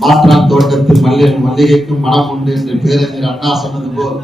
மாற்றான் தோட்டத்தில் மல்லிகை மல்லிகைக்கும் மனம் உண்டு என்று பேரறிஞர் அண்ணா சொன்னது போல்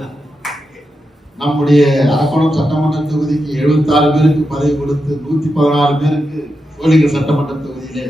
நம்முடைய அரக்கோணம் சட்டமன்ற தொகுதிக்கு 76 பேருக்கு பதவி கொடுத்து நூத்தி பதினாறு பேருக்கு சோழிங்கர் சட்டமன்ற தொகுதியிலே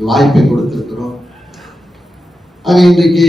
வாய்ப்பை கொடுத்திருக்கிறோம். ஆக இன்றைக்கு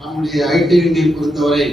நம்முடைய ஐடி விங்கை பொறுத்தவரை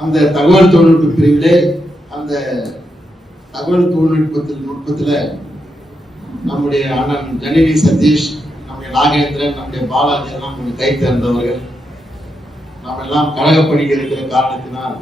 அந்த தகவல் தொழில்நுட்ப பிரிவிலே அந்த தகவல் தொழில்நுட்பத்தில் நுட்பத்துல நம்முடைய அண்ணன் ஜனனி சதீஷ் நாகேந்திரன் நம்முடைய பாலாஜி எல்லாம் கொஞ்சம் கை திறந்தவர்கள் நாம் எல்லாம் கழக பணிக்கு இருக்கிற காரணத்தினால்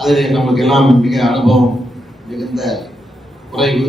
அதில் நமக்கு எல்லாம் மிக அனுபவம் மிகுந்த குறைவு.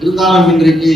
இருந்தாலும் இன்றைக்கு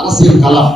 அரசியல் களம்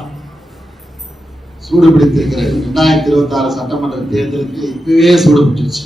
சூடுபிடித்திருக்கிறது. ரெண்டாயிரத்தி இருபத்தி ஆறு சட்டமன்ற தேர்தலுக்கு இப்பவே சூடு பிடிச்சிருச்சு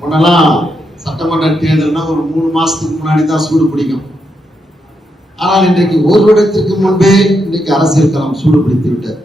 முன்னெல்லாம் சட்டமன்ற தேர்தல்னா ஒரு மூணு மாசத்துக்கு முன்னாடி தான் சூடு பிடிக்கும். ஆனால் இன்றைக்கு ஒரு வருடத்திற்கு முன்பே இன்றைக்கு அரசியல் களம் சூடுபிடித்து விட்டது.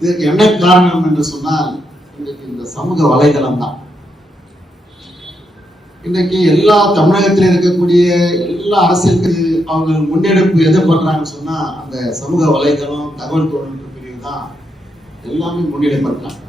இதற்கு என்ன காரணம் என்று சொன்னால் இன்றைக்கு இந்த சமூக வலைதளம் தான். இன்றைக்கு எல்லா தமிழகத்தில் இருக்கக்கூடிய எல்லா அரசியலுக்கு அவங்க முன்னெடுப்பு எது பண்றாங்கன்னு சொன்னா அந்த சமூக வலைதளம் தகவல் தொழில்நுட்ப பிரிவு தான் எல்லாமே முன்னிலைப்படுத்துறாங்க.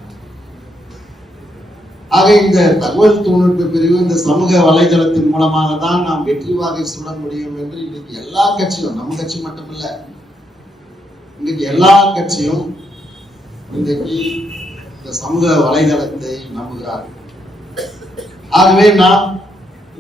ஆக இந்த தகவல் தொழில்நுட்ப பிரிவு இந்த சமூக வலைதளத்தின் மூலமாக தான் நாம் வெற்றி வாகை சுட முடியும் என்று இன்னைக்கு எல்லா கட்சியும் நம்ம கட்சி மட்டுமில்ல இன்னைக்கு எல்லா கட்சியும் இன்றைக்கு இந்த சமூக வலைதளத்தை நம்புகிறார்கள். ஆகவே நாம்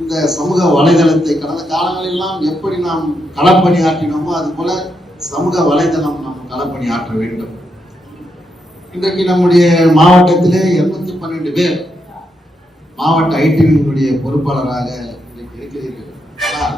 இந்த சமூக வலைதளத்தை கடந்த காலங்களெல்லாம் எப்படி நாம் களப்பணியாற்றினோமோ அது போல சமூக வலைதளம் நாம் களப்பணியாற்ற வேண்டும். இன்றைக்கு நம்முடைய மாவட்டத்திலே இருநூத்தி பன்னெண்டு பேர் மாவட்ட ஐடிவியினுடைய பொறுப்பாளராக இன்றைக்கு இருக்கிறீர்கள். ஆனால்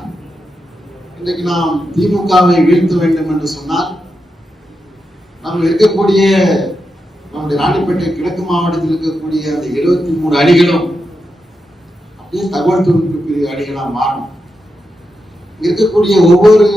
இன்றைக்கு நாம் திமுகவை வீழ்த்த வேண்டும் என்று சொன்னால் நம்ம இருக்கக்கூடிய நம்முடைய ராணிப்பேட்டை கிழக்கு மாவட்டத்தில் இருக்கக்கூடிய அந்த எழுபத்தி மூணு அணிகளும் அப்படியே தகவல் தொழில்நுட்ப பிரிவு அணிகளாக மாறும் இருக்கக்கூடிய ஒவ்வொரு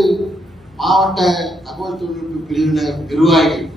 மாவட்ட தகவல் தொழில்நுட்ப பிரிவினர் நிர்வாகிகள்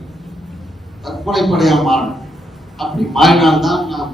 தற்கொலைப்படையா மாறணும். அப்படி மாறினால்தான் நாம்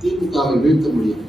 திமுகவை வீழ்த்த முடியும்.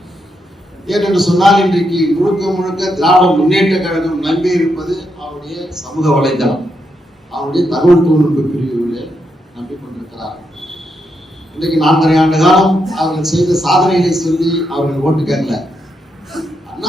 ஏனென்று சொன்னால் இன்றைக்கு முழுக்க முழுக்க திராவிட முன்னேற்ற கழகம் நம்பி இருப்பது அவருடைய சமூக வலைதளம். அவருடைய தகவல் தொழில்நுட்ப பிரிவுகளை நம்பிக்கொண்டிருக்கிறார் இன்றைக்கு நான்கரை ஆண்டு காலம் அவர்கள் செய்த சாதனைகளை சொல்லி அவர்கள் ஓட்டு கேட்கல.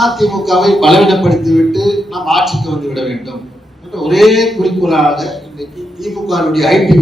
அதிமுகவை பலவீனப்படுத்திவிட்டு நாம் ஆட்சிக்கு வந்து விட வேண்டும் என்ற ஒரே குறிக்கோளாக இன்றைக்கு திமுகவுடைய ஐடி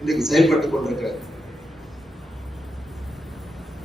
இன்றைக்கு செயல்பட்டுக் கொண்டிருக்கிறது.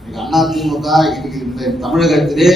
இன்னைக்கு அதிமுக இன்னைக்கு இந்த தமிழகத்திலே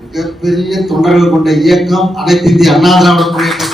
மிகப்பெரிய தொண்டர்கள் கொண்ட இயக்கம் அனைத்து இந்திய அண்ணா திராவிட முன்னேற்ற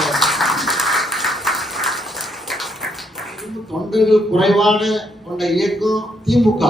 தொண்டர்கள் குறைவான கொண்ட இயக்கம் திமுக.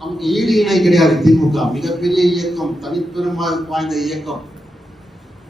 நமக்கு ஈடு இணை கிடையாது திமுக. மிகப்பெரிய இயக்கம் தனிப்பெரும் வாய்ந்த இயக்கம்.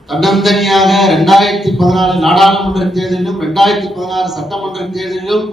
தன்னந்தனியாக ரெண்டாயிரத்தி பதினாலு நாடாளுமன்ற தேர்தலிலும் ரெண்டாயிரத்தி பதினாறு சட்டமன்ற தேர்தலிலும்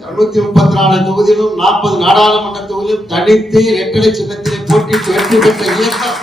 இருநூத்தி முப்பத்தி நாலு தொகுதியிலும் நாற்பது நாடாளுமன்ற தொகுதியிலும் தனித்து இரட்டலை சின்னத்திலே போட்டிட்டு வெற்றி பெற்ற இயக்கம்.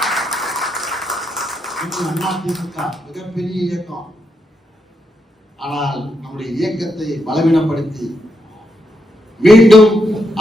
அதிமுக மிகப்பெரிய இயக்கம். ஆனால் நம்முடைய இயக்கத்தை பலவீனப்படுத்தி மீண்டும்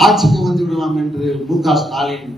ஆட்சிக்கு வந்து விடலாம் என்று மு க ஸ்டாலின்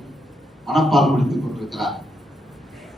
மனப்பால் முடித்துக் கொண்டிருக்கிறார்.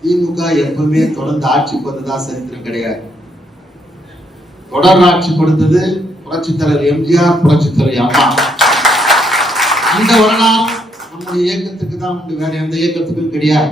திமுக எப்பவுமே தொடர்ந்து ஆட்சிக்கு வந்ததா சரித்திரம் கிடையாது. தொடர் ஆட்சி கொடுத்தது புரட்சித் தலைவர் எம்ஜிஆர் புரட்சித் தலைவர் அம்மா அந்த வரலாறு நம்முடைய இயக்கத்துக்கு தான் உண்டு. வேற எந்த இயக்கத்துக்கும் கிடையாது.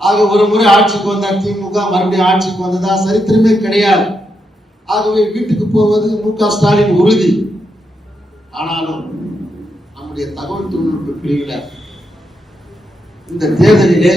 ஆக ஒரு முறை ஆட்சிக்கு வந்த திமுக மறுபடியும் ஆட்சிக்கு வந்ததா சரித்திரமே கிடையாது. ஆகவே வீட்டுக்கு போவது மு க ஸ்டாலின் உறுதி. ஆனாலும் நம்முடைய தகவல் தொழில்நுட்ப பிரிவில் இந்த தேர்தலிலே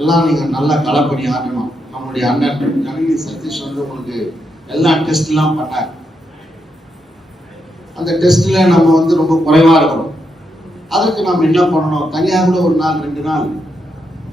எல்லாம் நீங்கள் நல்லா களப்பணி ஆற்றணும் நம்முடைய அண்ணன் கணினி சதீஷ் வந்து உங்களுக்கு எல்லா டெஸ்ட்லாம் பண்ணாங்க. பண்ணார் அந்த டெஸ்ட்ல நம்ம வந்து ரொம்ப குறைவா இருக்கிறோம் அதற்கு நாம் என்ன பண்ணணும்? தனியாக கூட ஒரு நாள் ரெண்டு நாள்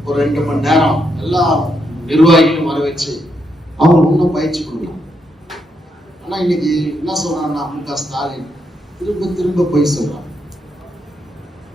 ஒரு ரெண்டு மணி நேரம் எல்லா நிர்வாகிகளும் வர வச்சு அவங்க இன்னும் பயிற்சி கொடுக்கலாம் ஆனா இன்னைக்கு என்ன சொல்றாங்கன்னா மு க ஸ்டாலின் திரும்ப திரும்ப பொய் சொல்றான்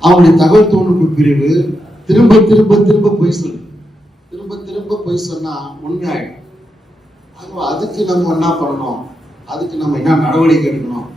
அவனுடைய தகவல் தொழில்நுட்ப பிரிவு திரும்ப திரும்ப திரும்ப பொய் சொல்லு. திரும்ப திரும்ப பொய் சொன்னா உண்மையாயிடும் அதுக்கு நம்ம என்ன பண்ணணும்? அதுக்கு நம்ம என்ன நடவடிக்கை எடுக்கணும்?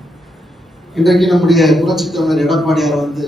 இன்றைக்கு நம்முடைய புரட்சி தமிழர் எடப்பாடியார் வந்து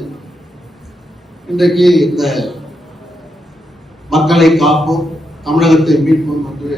இன்றைக்கு இந்த மக்களை காப்போம் தமிழகத்தை மீட்போம் என்று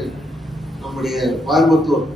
நம்முடைய கோயம்புத்தூர்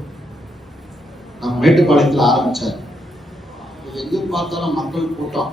நம்ம மேட்டுப்பாளையத்தில் ஆரம்பிச்சார். இது எங்க பார்த்தாலும் மக்கள் கூட்டம்.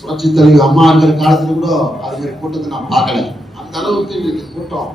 புரட்சி தலைவி அம்மா இருக்கிற காலத்துல கூட அது மாதிரி கூட்டத்தை நான் பார்க்கல. அந்த அளவுக்கு இன்னைக்கு கூட்டம்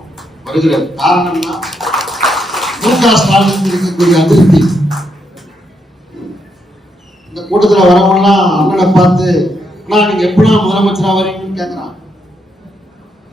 வருகிறது. காரணம்னா மு க ஸ்டாலின் இருக்கக்கூடிய அதிருப்தி இந்த கூட்டத்துல வரவங்கலாம் அண்ணனை பார்த்து அண்ணா நீங்க எப்படிலாம் முதலமைச்சரா வரீங்கன்னு கேட்கிறான்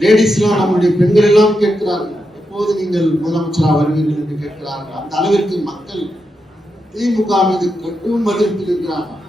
லேடிஸ்லாம் நம்மளுடைய பெண்கள் எல்லாம் கேட்கிறார்கள். எப்போது நீங்கள் முதலமைச்சரா வருவீர்கள் என்று கேட்கிறார்கள். அந்த அளவிற்கு மக்கள் திமுக மீது கடும் மதிப்பில் இருக்கிறார்கள்.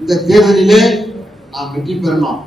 இந்த தேர்தலிலே நாம் வெற்றி பெறணும்.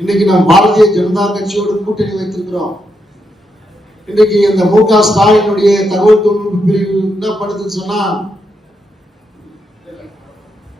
இன்னைக்கு நாம் பாரதிய ஜனதா கட்சியோடு கூட்டணி வைத்திருக்கிறோம். இன்னைக்கு இந்த மு க ஸ்டாலினுடைய தகவல் தொழில்நுட்ப பிரிவு என்ன பண்ணுதுன்னு சொன்னா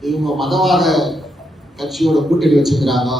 இவங்க மதவாத கட்சியோட கூட்டணி வச்சிருக்கிறாங்க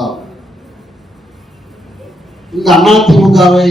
இந்த அதிமுகவை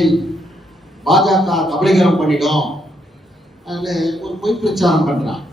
பாஜக கபலீகரம் பண்ணிடும் அதுல ஒரு பொய் பிரச்சாரம் பண்றான்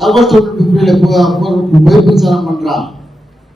தகவல் தொழில்நுட்ப பொய் பிரச்சாரம் பண்றான்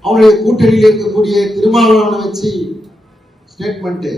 அவனுடைய கூட்டணியில் இருக்கக்கூடிய திருமாவளவனை வச்சு ஸ்டேட்மெண்ட்டு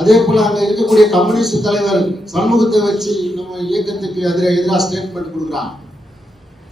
அதே போல அங்க இருக்கக்கூடிய கம்யூனிஸ்ட் தலைவர் சண்முகத்தை வச்சு நம்ம இயக்கத்துக்கு எதிராக எதிராக ஸ்டேட்மெண்ட் கொடுக்குறான்.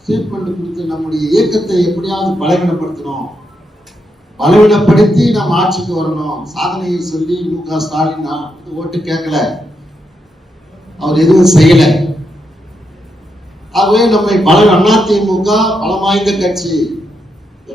ஸ்டேட்மெண்ட் கொடுத்து நம்முடைய இயக்கத்தை எப்படியாவது பலவீனப்படுத்தணும். பலவீனப்படுத்தி நம்ம ஆட்சிக்கு வரணும். சாதனையை சொல்லி மு க ஸ்டாலின் நான் ஓட்டு கேட்கல. அவர் எதுவும் செய்யல. ஆகவே நம்மை பல அதிமுக பலம் வாய்ந்த கட்சி.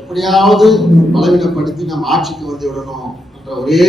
எப்படியாவது பலவீனப்படுத்தி நம்ம ஆட்சிக்கு வந்து விடணும் என்ற ஒரே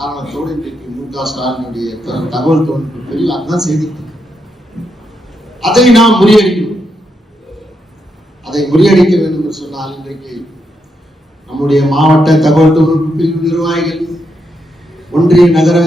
காரணத்தோடு இன்றைக்கு மு க ஸ்டாலினுடைய தகவல் தொழில்நுட்ப பிரிவு அதான் செய்திருக்கு அதை நாம் முறியடிக்கணும் அதை முறியடிக்க வேண்டும் என்று சொன்னால் இன்றைக்கு நம்முடைய மாவட்ட தகவல் தொழில்நுட்ப பிரிவு நிர்வாகிகள் ஒன்றிய நகர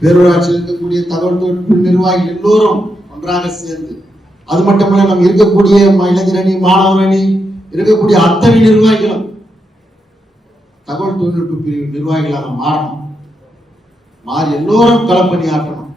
பேரூராட்சியில் இருக்கக்கூடிய தகவல் தொழில்நுட்ப நிர்வாகிகள் எல்லோரும் ஒன்றாக சேர்ந்து அது மட்டுமல்ல நம்ம இருக்கக்கூடிய ம- இளைஞர் அணி இருக்கக்கூடிய அத்தனை நிர்வாகிகளும் தகவல் தொழில்நுட்ப பிரிவு நிர்வாகிகளாக மாறணும். மாறி எல்லோரும் களப்பணி ஆற்றணும்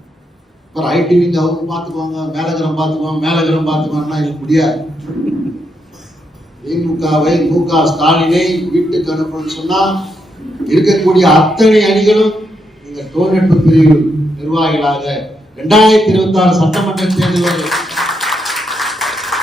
அப்புறம் ஐடி விங்க அவங்க பார்த்துக்குவாங்க மேலகரம் பார்த்துக்குவாங்க மேலகரம் பார்த்துக்குவாங்கன்னா இது முடியாது. திமுகவை மு க ஸ்டாலினை வீட்டுக்கு அனுப்பணும்னு சொன்னா இருக்கக்கூடிய அத்தனை அணிகளும் இந்த தொழில்நுட்ப பிரிவு நிர்வாகிகளாக. இரண்டாயிரத்தி இருபத்தி ஆறு சட்டமன்ற தேர்தல்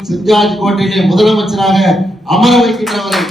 செஞ்சாஜ் கோட்டையிலே முதலமைச்சராக அமர வைக்கின்றவரை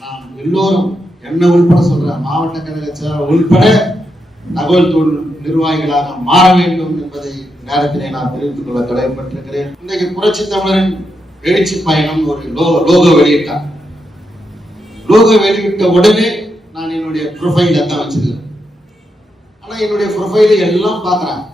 நாம் எல்லோரும் என்ன உள்பட சொல்றேன் மாவட்ட கழக செயலாளர் உள்பட தகவல் தொழில் நிர்வாகிகளாக மாற வேண்டும் என்பதை நேரத்திலே நான் தெரிந்து கொள்ள கடமைப்பட்டிருக்கிறேன் இன்றைக்கு புரட்சி தமிழரின் எழுச்சி பயணம் ஒரு லோகோ வெளியிட்டார். லோகோ வெளியிட்ட உடனே நான் என்னுடைய ப்ரொஃபைல் தான் வச்சிருக்கேன். ஆனா என்னுடைய ப்ரொஃபைல எல்லாம் பார்க்கறாங்க.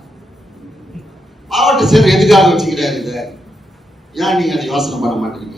மாவட்ட செயலர் எதுக்காக வச்சுக்கிறாரு இதை? ஏன் நீங்க அதை யோசனை பண்ண மாட்டீங்க?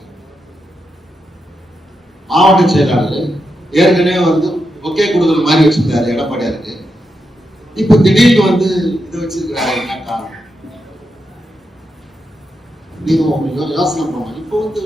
மாவட்ட செயலாளர் ஏற்கனவே வந்து ஒக்கே கொடுக்குற மாதிரி வச்சிருந்தாரு எடப்பாடியாருக்கு இப்ப திடீர்னு வந்து இதை வச்சிருக்கிறாரு என்ன காரணம்? நீங்க உங்களுக்கு யோசனை பண்ணணும். இப்போ வந்து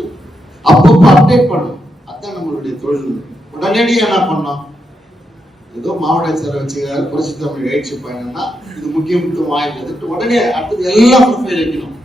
அப்பப்போ அப்டேட் பண்ணும் அதான் நம்மளுடைய தொழில். உடனடியாக என்ன பண்ணோம் ஏதோ மாவட்ட செயலர் வச்சுக்கிறாரு புரட்சி தமிழ் எழுச்சி பயணம்னா இது முக்கியத்துவம் வாய்ந்தது உடனே அடுத்தது எல்லாம் ப்ரொஃபைல் வைக்கணும்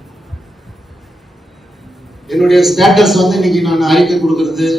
என்னுடைய ஸ்டேட்டஸ் வந்து இன்னைக்கு நான் அறிக்கை கொடுக்கறது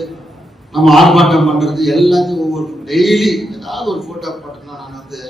நம்ம ஆர்ப்பாட்டம் பண்றது எல்லாத்தையும் ஒவ்வொரு டெய்லி ஏதாவது ஒரு போட்டோ போட்டேன்னா நான் வந்து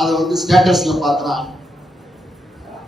அதை வந்து ஸ்டேட்டஸ்ல பார்க்கறேன்.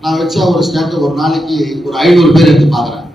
நான் வச்ச ஒரு ஸ்டேட்டஸ் ஒரு நாளைக்கு ஒரு ஐநூறு பேர் எடுத்து பார்க்குறேன்.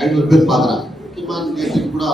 ஐநூறு பேர் பார்க்குறேன். முக்கியமா நேற்றுக்கு கூட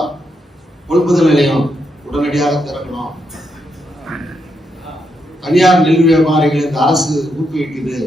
கொள்முதல் நிலையம் உடனடியாக திறக்கணும். தனியார் நெல் வியாபாரிகள் இந்த அரசு ஊக்குவிக்குது.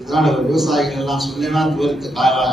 இதனால விவசாயிகள் எல்லாம் சொல்லினா துவருக்கு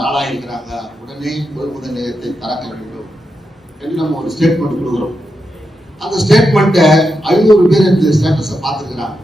ஆளாயிருக்கிறாங்க. உடனே கொள்முதல் நிலையத்தை திறக்க வேண்டும். என்று நம்ம ஒரு ஸ்டேட்மெண்ட் கொடுக்குறோம். அந்த ஸ்டேட்மெண்ட்டை ஐநூறு பேர் இந்த ஸ்டேட்டஸை பார்த்துருக்குறாங்க.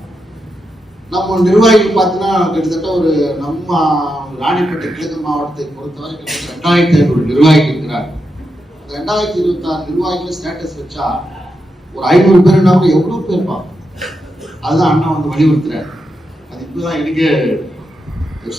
நம்ம நிர்வாகிகள் பார்த்தீங்கன்னா கிட்டத்தட்ட ஒரு நம்ம ராணிப்பேட்டை கிழக்கு மாவட்டத்தை பொறுத்தவரை கிட்டத்தட்ட ரெண்டாயிரத்தி ஐநூறு நிர்வாகிகள் இருக்கிறார் அந்த ரெண்டாயிரத்தி இருபத்தி ஆறு நிர்வாகிகள் ஸ்டேட்டஸ் வச்சா ஒரு ஐநூறு பேர் கூட எவ்வளோ பேர் பார்ப்போம் அதுதான் அண்ணா வந்து வலியுறுத்துறாரு. அது இப்போதான் எனக்கு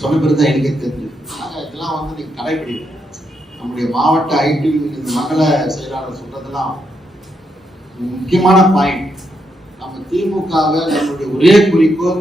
சொன்ன பிறகு தான் எனக்கே தெரிஞ்சு ஆனால் இதெல்லாம் வந்து நீங்கள் கடைபிடிக்கணும். நம்முடைய மாவட்ட ஐடி இந்த மகள செயலாளர் சொல்றதெல்லாம் முக்கியமான பாயிண்ட் நம்ம திமுகவை நம்மளுடைய ஒரே குறிக்கோள்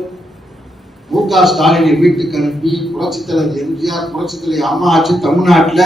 மு க ஸ்டாலினை வீட்டுக்கு அனுப்பி புரட்சி தலைவர் எம்ஜிஆர் புரட்சி தலைவர் அம்மா ஆச்சு தமிழ்நாட்டில்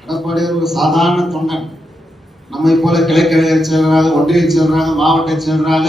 எடப்பாடியார் ஒரு சாதாரண தொண்டன். நம்மை போல கிழக்கழக சேர்றாங்க ஒன்றிய சேர்றாங்க மாவட்ட சேர்றாங்க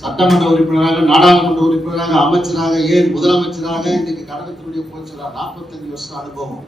சட்டமன்ற உறுப்பினராக நாடாளுமன்ற உறுப்பினராக அமைச்சராக ஏன் முதலமைச்சராக இன்னைக்கு கழகத்தினுடைய பொதுச்செயலாளர் நாற்பத்தஞ்சு வருஷம் அனுபவம்.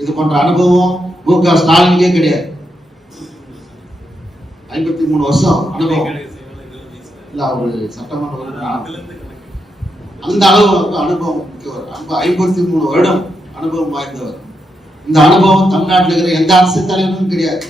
இது போன்ற அனுபவம் மு க ஸ்டாலினுக்கே கிடையாது. ஐம்பத்தி மூணு வருஷம் அனுபவம். இல்ல அவரு சட்டமன்ற உறுப்பினர். அந்த அளவுக்கு அனுபவம் மிக்கவர். ஐம்பத்தி மூணு வருடம் அனுபவம் வாய்ந்தவர். இந்த அனுபவம் தமிழ்நாட்டில் இருக்கிற எந்த அரசு தலைவரும் கிடையாது.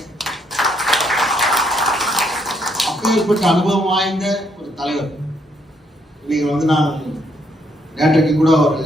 அப்பேற்பட்ட அனுபவம் வாய்ந்த ஒரு தலைவர். இன்னைக்கு வந்து நான் நேற்றைக்கு கூட ஒரு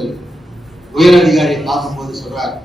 உயர் அதிகாரியை பார்க்கும்போது சொல்றார்.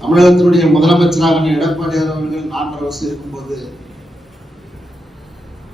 தமிழகத்தினுடைய முதலமைச்சராக எடப்பாடி அவர்கள் நான்கரை வருஷம் இருக்கும்போது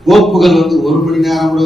கோப்புகள் வந்து ஒரு மணி நேரம் கூட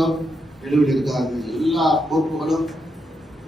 நிலுவில் இருக்காது. எல்லா கோப்புகளும்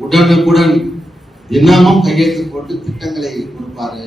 உடனுக்குடன் தினமும் கையெழுத்து போட்டு திட்டங்களை கொடுப்பாரு.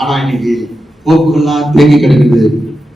ஆனா இன்னைக்கு கோப்புகள்லாம் தேங்கி கிடக்குது.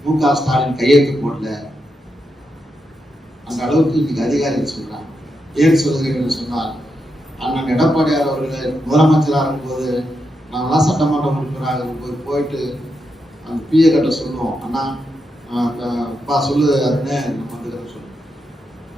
மு க ஸ்டாலின் கையெழுத்து போடல. அந்த அளவுக்கு இன்னைக்கு அதிகாரிகள் சொல்றாங்க. ஏன் சொல்கிறீர்கள் என்று சொன்னால் அண்ணன் எடப்பாடியார் அவர்கள் முதலமைச்சராக இருக்கும்போது நாங்களாம் சட்டமன்ற உறுப்பினராக போய் போயிட்டு அந்த பிஏ கட்ட சொல்லுவோம் அண்ணா அப்பா சொல்லு அப்படின்னு நம்ம வந்து சொல்லுவோம்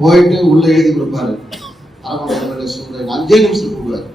போயிட்டு உள்ள எழுதி கொடுப்பாரு. அரவணை சொல்றேன் அஞ்சே நிமிஷம் கூடுவார்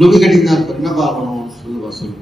லுங்கி தான் இருப்பார் என்ன பார்க்கணும்? சொல்லுவா சொல்லு.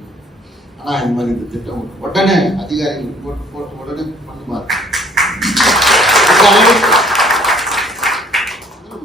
ஆனா இந்த மாதிரி இந்த திட்டம் உடனே அதிகாரிகள் போட்டு போட்டு உடனே பண்ணுவார்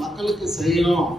மக்களுக்கு செய்யணும்.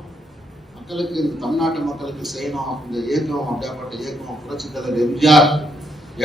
மக்களுக்கு இந்த தமிழ்நாட்டு மக்களுக்கு செய்யணும். இந்த இயக்கம் அப்படியாப்பட்ட இயக்கம் புரட்சி தலைவர் எம்ஜிஆர்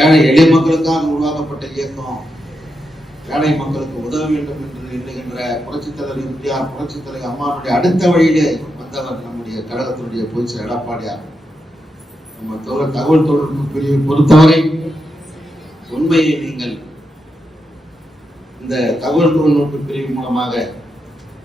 ஏழை எளிய மக்களுக்காக உருவாக்கப்பட்ட இயக்கம். ஏழை மக்களுக்கு உதவ வேண்டும் என்று எண்ணுகின்ற புரட்சித் தலைவர் எம்ஜிஆர் புரட்சித் தலைவர் அம்மாவுடைய அடுத்த வழியிலே வந்தவர் நம்முடைய கழகத்தினுடைய பொதுச்செயலர் எடப்பாடியார் நம்ம தொழில் தகவல் தொடர்பு பிரிவை பொறுத்தவரை உண்மையை நீங்கள் இந்த தகவல் தொழில்நுட்ப பிரிவு மூலமாக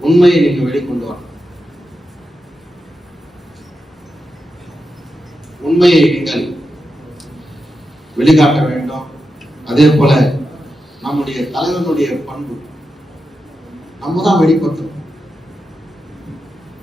உண்மையை நீங்கள் வெளிக்கொண்டு வரணும் உண்மையை நீங்கள் வெளிக்காட்ட வேண்டும். அதே போல நம்முடைய தலைவனுடைய பண்பு நம்ம தான் வெளிப்படுத்தணும்.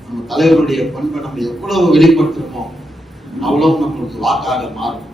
நம்ம தலைவருடைய பண்பை நம்ம எவ்வளவு வெளிப்படுத்துறோமோ அவ்வளவு நம்மளுக்கு வாக்காக மாறும்.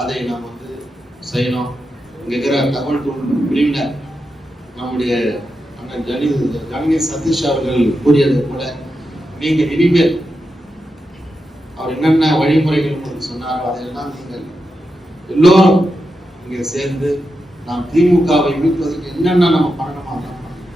அதை நாம் வந்து செய்யணும். இங்கே இருக்கிற தகவல் தொழில்நுட்ப பிரிவினர் நம்முடைய அண்ணன் ஜனி ஜனனி சதீஷ் அவர்கள் கூறியது போல நீங்க இனிமேல் அவர் என்னென்ன வழிமுறைகள் உங்களுக்கு சொன்னாரோ அதையெல்லாம் நீங்கள் எல்லோரும் இங்கே சேர்ந்து நாம் திமுகவை மீட்பதற்கு என்னென்ன நம்ம பண்ணணுமோ அதெல்லாம் பண்ணணும்.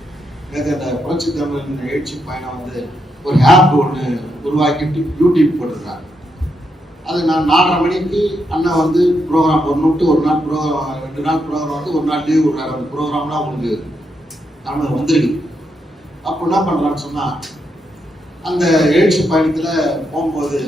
நேற்று அந்த புரட்சி தமிழ் எழுச்சி பயணம் வந்து ஒரு ஆப் ஒன்று உருவாக்கிட்டு யூடியூப் போட்டிருக்காங்க. அது நான் நாலரை மணிக்கு அண்ணன் வந்து ப்ரோக்ராம் ஒரு நோட்டு ஒரு நாள் ப்ரோக்ராம் ரெண்டு நாள் ப்ரோக்ராம் வந்து ஒரு நாள் லீவ் விடுறாரு. அந்த ப்ரோக்ராம்லாம் உங்களுக்கு தமிழ் வந்திருக்கு. அப்போ என்ன பண்ணுறான்னு சொன்னால் அந்த எழுச்சி பயணத்தில் போகும்போது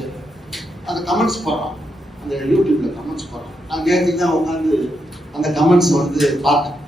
அந்த கமெண்ட்ஸ் போடுறான். அந்த யூடியூப்பில் கமெண்ட்ஸ் போடுறான். நான் நேற்று தான் உட்காந்து அந்த கமெண்ட்ஸ் வந்து பார்த்தேன்.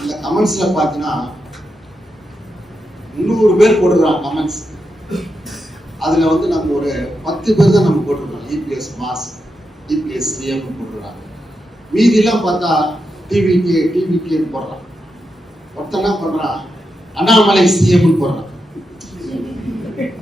அந்த கமெண்ட்ஸில் பார்த்தீங்கன்னா முந்நூறு பேர் போட்டுக்கிறான் கமெண்ட்ஸ் அதில் வந்து நம்ம ஒரு பத்து பேர் தான் நம்ம போட்டிருக்கோம். இபிஎஸ் மாஸ் இபிஎஸ் சிஎம் போட்டுருக்காங்க. மீதிலாம் பார்த்தா டிவிகே டிவிகேன்னு போடுறான். ஒருத்தன் என்ன பண்ணுறான் அண்ணாமலை சிஎம்னு போடுறான்.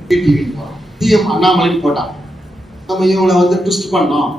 டிவின்னு போடுறான். சிஎம் அண்ணாமலைன்னு போட்டான். நம்ம இவங்களை வந்து ட்விஸ்ட் பண்ணோம்.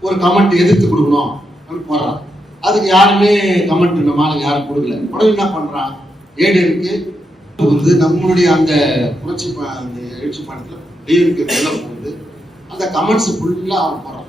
ஒரு கமெண்ட் எதிர்த்து கொடுக்கணும் அப்படின்னு போடுறான். அதுக்கு யாருமே கமெண்ட் இந்த ஆளுங்க யாரும் கொடுக்கல. உடனே என்ன பண்ணுறான் ஏடு இருக்கு. வந்து நம்மளுடைய அந்த புரட்சி அந்த எழுச்சி மாநிலத்தில் டிஎம்கே வெளில போகுது அந்த கமெண்ட்ஸ் ஃபுல்லாக அவன் போடுறான்.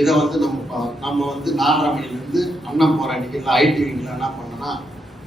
இதை வந்து நம்ம நம்ம வந்து நாலரை மணிலேருந்து அண்ணன் போற அன்னைக்கு இல்லை ஐடிவிங்கில் என்ன பண்ணனா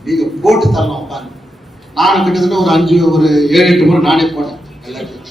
நீங்க போட்டு தரலாம் உட்காந்து நானும் கிட்டத்தட்ட ஒரு அஞ்சு ஒரு ஏழு எட்டு முறை நானே போனேன் எல்லாத்தையும்.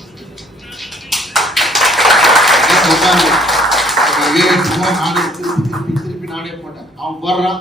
ஏழு எட்டு முறை நானே திருப்பி திருப்பி திருப்பி நானே போட்டேன். அவன் போடுறான்.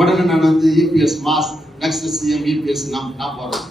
உடனே நான் வந்து EPS mass next CM EPS நான் நான் போடுறேன்.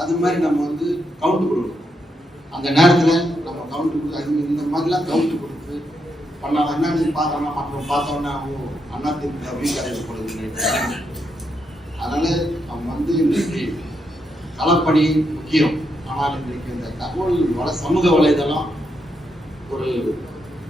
அது மாதிரி நம்ம வந்து கவுண்ட் கொடுக்கணும். அந்த நேரத்தில் நம்ம கவுண்ட் கொடுத்து அது இந்த மாதிரிலாம் கவுண்ட் கொடுத்து பண்ணாங்க என்ன பார்த்தோம்னா மற்றவங்க பார்த்தோன்னா ஓ அண்ணா திமுக வீக்கடையில் போடுது அதனால் அவங்க வந்து இன்றைக்கு களப்பணி முக்கியம். ஆனால் இன்றைக்கு இந்த தகவல் வள சமூக வலைதளம் ஒரு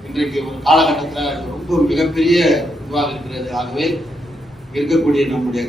இன்றைக்கு ஒரு காலகட்டத்தில் ரொம்ப மிகப்பெரிய இதுவாக இருக்கிறது. ஆகவே இருக்கக்கூடிய நம்முடைய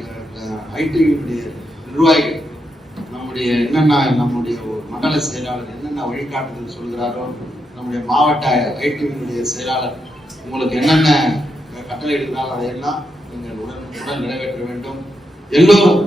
ஐடிவியுடைய நிர்வாகிகள் நம்முடைய என்னென்ன நம்முடைய ஒரு மண்டல செயலாளர் என்னென்ன வழிகாட்டுதல் சொல்கிறாரோ நம்முடைய மாவட்ட ஐடிவினுடைய செயலாளர் உங்களுக்கு என்னென்ன கட்டளை எடுக்கிறாரோ அதையெல்லாம் நீங்கள் உடன் உடன் நிறைவேற்ற வேண்டும். எல்லோரும்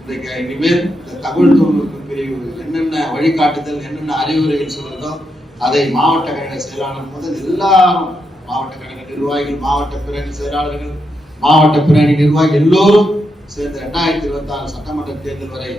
இன்றைக்கு இனிமேல் இந்த தகவல் தொழில்நுட்ப பிரிவு என்னென்ன வழிகாட்டுதல் என்னென்ன அறிவுரைகள் சொல்கிறதோ அதை மாவட்ட கழக செயலாளர் முதல் எல்லாரும் மாவட்ட கழக நிர்வாகிகள் மாவட்ட பிரணி செயலாளர்கள் மாவட்ட பிரணி நிர்வாகி எல்லோரும் சேர்ந்து ரெண்டாயிரத்தி இருபத்தி ஆறு சட்டமன்ற தேர்தல் வரை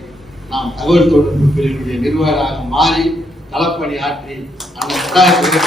நாம் தகவல் தொழில்நுட்ப பிரிவினுடைய நிர்வாகராக மாறி களப்பணி ஆற்றி அந்த ரெண்டாயிரத்தி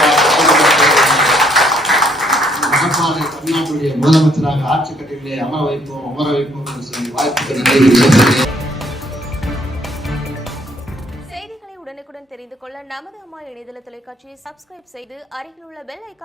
தமிழ்நாட்டுடைய முதலமைச்சராக ஆட்சி கட்டிலே அமர வைப்போம் அமர வைப்போம் என்று சொல்லி வாய்ப்புக்கு செய்திகளை உடனுக்குடன் தெரிந்து கொள்ள நமது அம்மா இணையதள தொலைக்காட்சியை சப்ஸ்கிரைப் செய்து அருகில் உள்ள பெல் ஐக்கான்